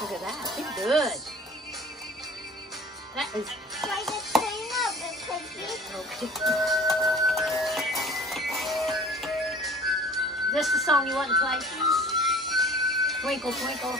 Look at that. He's Good. That is Try to clean up because cookie. okay. Is this the song you want to play? Twinkle, twinkle.